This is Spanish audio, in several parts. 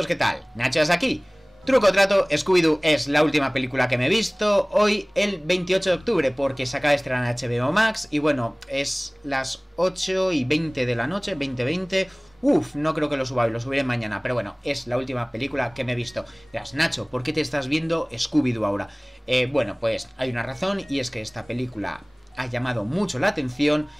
¿qué tal? Nacho es aquí. Truco Trato, Scooby-Doo es la última película que me he visto hoy, el 28 de octubre, porque se acaba de estrenar en HBO Max. Y bueno, es las 8 y 20 de la noche, 20-20. Uf, no creo que lo suba lo subiré mañana. Pero bueno, es la última película que me he visto. Dirás, Nacho, ¿por qué te estás viendo Scooby-Doo ahora? Eh, bueno, pues hay una razón y es que esta película ha llamado mucho la atención.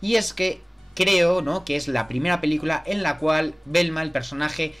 Y es que creo, ¿no? Que es la primera película en la cual Belma, el personaje,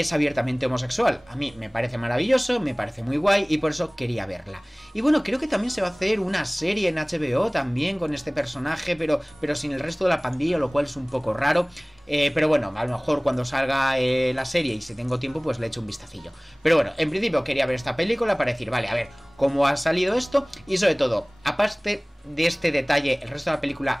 es abiertamente homosexual. A mí me parece maravilloso, me parece muy guay y por eso quería verla. Y bueno, creo que también se va a hacer una serie en HBO también con este personaje, pero, pero sin el resto de la pandilla, lo cual es un poco raro. Eh, pero bueno, a lo mejor cuando salga eh, la serie y si tengo tiempo, pues le echo un vistacillo. Pero bueno, en principio quería ver esta película para decir, vale, a ver, cómo ha salido esto. Y sobre todo, aparte de este detalle, el resto de la película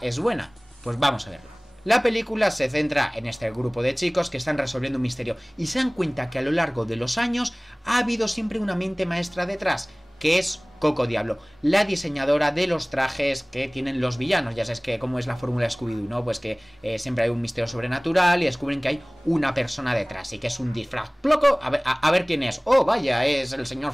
es buena. Pues vamos a verlo. La película se centra en este grupo de chicos que están resolviendo un misterio y se dan cuenta que a lo largo de los años ha habido siempre una mente maestra detrás, que es Coco Diablo, la diseñadora de los trajes que tienen los villanos. Ya sabes que cómo es la fórmula Scooby-Doo, ¿no? Pues que eh, siempre hay un misterio sobrenatural y descubren que hay una persona detrás y que es un disfraz ploco. A ver, a, ver quién es. Oh, vaya, es el señor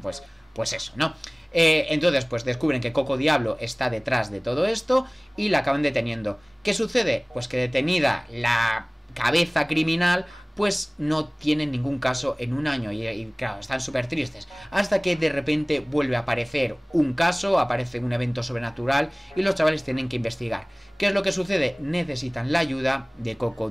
Pues, pues eso, ¿no? Eh, entonces, pues descubren que Coco Diablo está detrás de todo esto y la acaban deteniendo. ¿Qué sucede? Pues que detenida la cabeza criminal, pues no tienen ningún caso en un año y, claro, están súper tristes. Hasta que de repente vuelve a aparecer un caso, aparece un evento sobrenatural y los chavales tienen que investigar. ¿Qué es lo que sucede? Necesitan la ayuda de Coco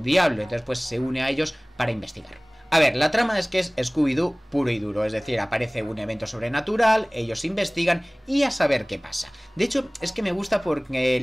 Diablo, entonces pues se une a ellos para investigar. A ver, la trama es que es Scooby-Doo puro y duro, es decir, aparece un evento sobrenatural, ellos investigan y a saber qué pasa. De hecho, es que me gusta porque,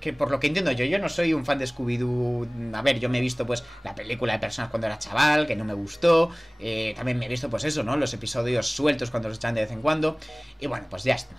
que por lo que entiendo yo, yo no soy un fan de Scooby-Doo, a ver, yo me he visto pues la película de personas cuando era chaval, que no me gustó, eh, también me he visto pues eso, ¿no? Los episodios sueltos cuando los echan de vez en cuando, y bueno, pues ya está.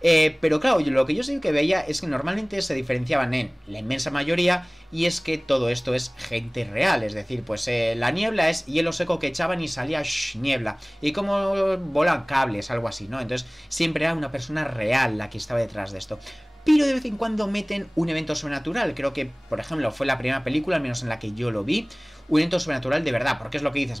Eh, pero claro, lo que yo sí que veía es que normalmente se diferenciaban en la inmensa mayoría y es que todo esto es gente real, es decir, pues eh, la niebla es hielo seco que echaban y salía niebla, y como volan cables, algo así, ¿no? Entonces siempre era una persona real la que estaba detrás de esto. Pero de vez en cuando meten un evento sobrenatural. Creo que, por ejemplo, fue la primera película, al menos en la que yo lo vi, un evento sobrenatural de verdad. Porque es lo que dices,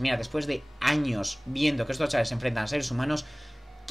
mira, después de años viendo que estos chavales se enfrentan a seres humanos,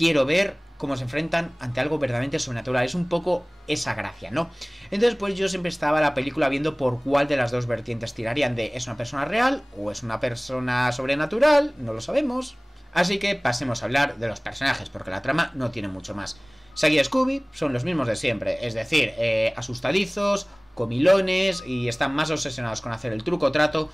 quiero ver cómo se enfrentan ante algo verdaderamente sobrenatural. Es un poco esa gracia, ¿no? Entonces, pues yo siempre estaba la película viendo por cuál de las dos vertientes tirarían de ¿es una persona real o es una persona sobrenatural? No lo sabemos. Así que pasemos a hablar de los personajes, porque la trama no tiene mucho más. Shaggy y Scooby son los mismos de siempre, es decir, eh, asustadizos, comilones y están más obsesionados con hacer el truco trato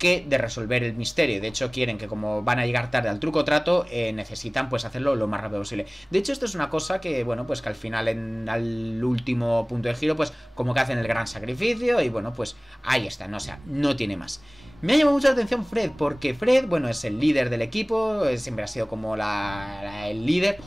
que de resolver el misterio. De hecho, quieren que como van a llegar tarde al truco trato, eh, necesitan pues hacerlo lo más rápido posible. De hecho, esto es una cosa que, bueno, pues que al final, en al último punto de giro, pues como que hacen el gran sacrificio y bueno, pues ahí está, no, o sea, no tiene más. Me ha llamado mucho la atención Fred, porque Fred, bueno, es el líder del equipo, siempre ha sido como la, el líder.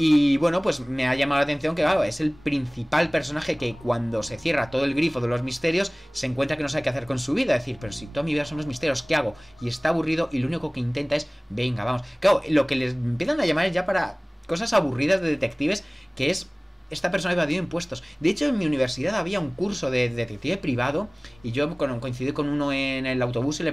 Y bueno, pues me ha llamado la atención que, es el principal personaje que cuando se cierra todo el grifo de los misterios, se encuentra que no sabe qué hacer con su vida. Es decir, pero si toda mi vida son los misterios, ¿qué hago? Y está aburrido y lo único que intenta es, venga, vamos. Claro, lo que les empiezan a llamar es ya para cosas aburridas de detectives, que es esta persona evadido impuestos. De hecho, en mi universidad había un curso de detective privado y yo coincidí con uno en el autobús y le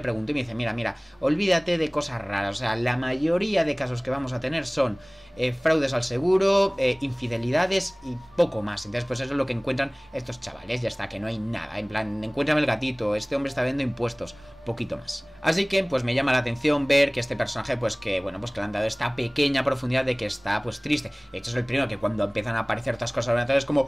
pregunté y me dice, mira, mira, olvídate de cosas raras. O sea, la mayoría de casos que vamos a tener son eh, fraudes al seguro, eh, infidelidades y poco más. Entonces, pues eso es lo que encuentran estos chavales. Ya está, que no hay nada. En plan, encuéntrame el gatito, este hombre está viendo impuestos, poquito más. Así que, pues me llama la atención ver que este personaje, pues que, bueno, pues que le han dado esta pequeña profundidad de que está, pues triste. De hecho, es el primero que cuando empiezan a aparecer otras cosas es como,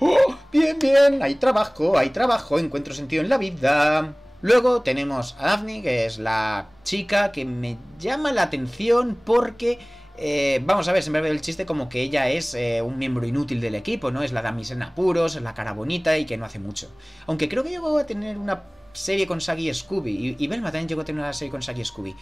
¡Oh, bien, bien, hay trabajo, hay trabajo, encuentro sentido en la vida. Luego tenemos a Daphne, que es la chica que me llama la atención porque eh, vamos a ver, siempre veo el chiste como que ella es eh, un miembro inútil del equipo, ¿no? Es la damisela en apuros, es la cara bonita y que no hace mucho. Aunque creo que llegó a tener una serie con Sagi y Scooby. Y, y Belma también llegó a tener una serie con Sagi y Scooby.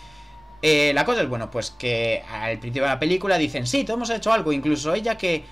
Eh, la cosa es, bueno, pues que al principio de la película dicen, sí, todos hemos hecho algo, incluso ella que...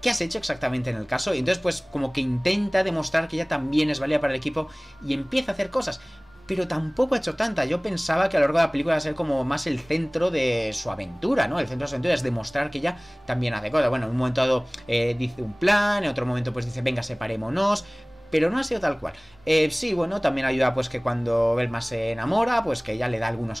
¿Qué has hecho exactamente en el caso? Y entonces, pues, como que intenta demostrar que ella también es válida para el equipo y empieza a hacer cosas pero tampoco ha hecho tanta. Yo pensaba que a lo largo de la película iba a ser como más el centro de su aventura, ¿no? El centro de su aventura es demostrar que ella también hace cosas. Bueno, en un momento dado eh, dice un plan, en otro momento pues dice, venga, separémonos, pero no ha sido tal cual. Eh, sí, bueno, también ayuda pues que cuando Belma se enamora, pues que ella le da algunos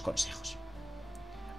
consejos.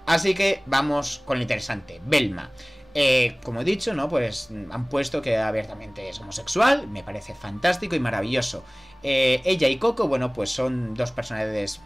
Así que vamos con lo interesante, Belma. Eh, como he dicho, ¿no? Pues han puesto que abiertamente es homosexual, me parece fantástico y maravilloso. Eh, ella y Coco, bueno, pues son dos personalidades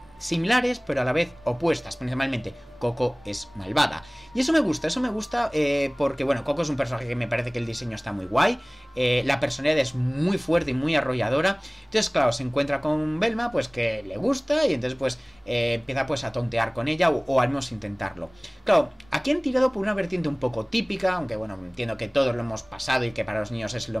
similares, pero a la vez opuestas. Principalmente, Coco es malvada. Y eso me gusta, eso me gusta eh, porque, bueno, Coco es un personaje que me parece que el diseño está muy guay. Eh, la personalidad es muy fuerte y muy arrolladora. Entonces, claro, se encuentra con Belma, pues que le gusta y entonces, pues, eh, empieza pues a tontear con ella o, al menos intentarlo. Claro, aquí han tirado por una vertiente un poco típica, aunque, bueno, entiendo que todos lo hemos pasado y que para los niños es lo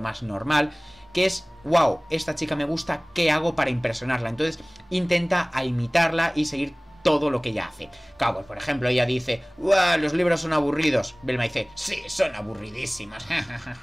más normal que es, wow, esta chica me gusta, ¿qué hago para impresionarla? Entonces intenta a imitarla y seguir todo lo que ella hace. Pues, por ejemplo, ella dice, wow, los libros son aburridos. Belma dice, sí, son aburridísimos.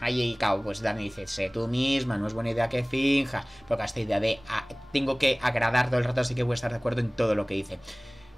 y Cao, pues Dani dice, sé tú misma, no es buena idea que finja. Porque esta idea de, ah, tengo que agradar todo el rato, así que voy a estar de acuerdo en todo lo que dice.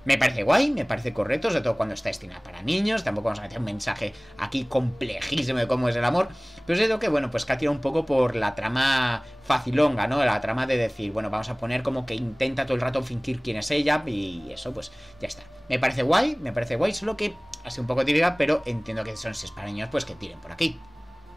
Me parece guay, me parece correcto, sobre todo cuando está destinada para niños. Tampoco vamos a meter un mensaje aquí complejísimo de cómo es el amor. Pero es lo que, bueno, pues que ha tirado un poco por la trama facilonga, ¿no? La trama de decir, bueno, vamos a poner como que intenta todo el rato fingir quién es ella y eso, pues ya está. Me parece guay, me parece guay, solo que ha sido un poco típica, pero entiendo que son si es para niños, pues que tiren por aquí.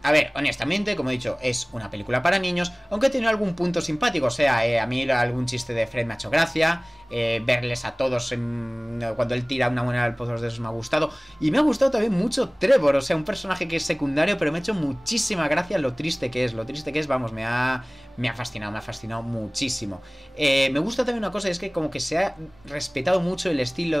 A ver, honestamente, como he dicho, es una película para niños, aunque tiene algún punto simpático, o sea, eh, a mí algún chiste de Fred me ha hecho gracia, eh, verles a todos en, cuando él tira una moneda al pozo de esos me ha gustado, y me ha gustado también mucho Trevor, o sea, un personaje que es secundario, pero me ha hecho muchísima gracia lo triste que es, lo triste que es, vamos, me ha, me ha fascinado, me ha fascinado muchísimo. Eh, me gusta también una cosa, es que como que se ha respetado mucho el estilo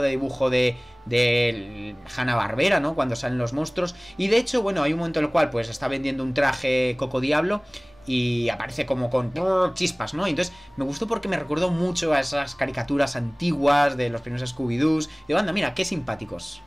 de dibujo de, de Hanna Barbera, ¿no? Cuando salen los monstruos, y de hecho, bueno, hay un momento en el cual pues está vendiendo un traje Coco Diablo y aparece como con chispas, ¿no? entonces me gustó porque me recordó mucho a esas caricaturas antiguas de los primeros Scooby-Doos. Digo, anda, mira, qué simpáticos.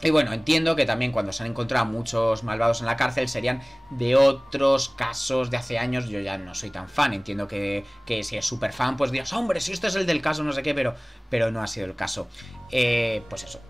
Y bueno, entiendo que también cuando se han encontrado muchos malvados en la cárcel serían de otros casos de hace años. Yo ya no soy tan fan, entiendo que, que si es súper fan, pues dios, hombre, si este es el del caso, no sé qué, pero, pero no ha sido el caso. Eh, pues eso.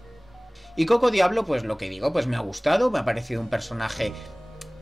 Y Coco Diablo, pues lo que digo, pues me ha gustado, me ha parecido un personaje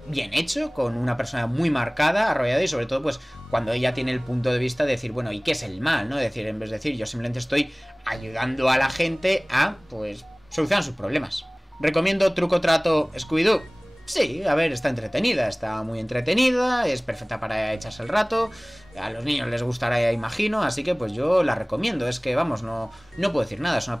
bien hecho, con una persona muy marcada, arrollada y sobre todo pues cuando ella tiene el punto de vista de decir, bueno, ¿y qué es el mal? ¿no? Decir, en vez de decir, yo simplemente estoy ayudando a la gente a, pues, solucionar sus problemas. ¿Recomiendo Truco Trato Scooby-Doo? Sí, a ver, está entretenida, está muy entretenida, es perfecta para echarse el rato, a los niños les gustará, imagino, así que pues yo la recomiendo, es que vamos, no, no puedo decir nada, es una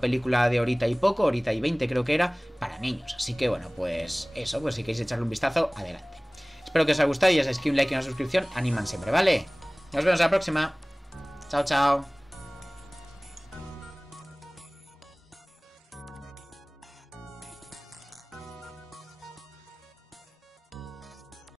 película de horita y poco, horita y veinte creo que era, para niños, así que bueno, pues eso, pues si queréis echarle un vistazo, adelante. Espero que os haya gustado y ya sabéis que un like y una suscripción animan siempre, ¿vale? Nos vemos la próxima. Chao, chao.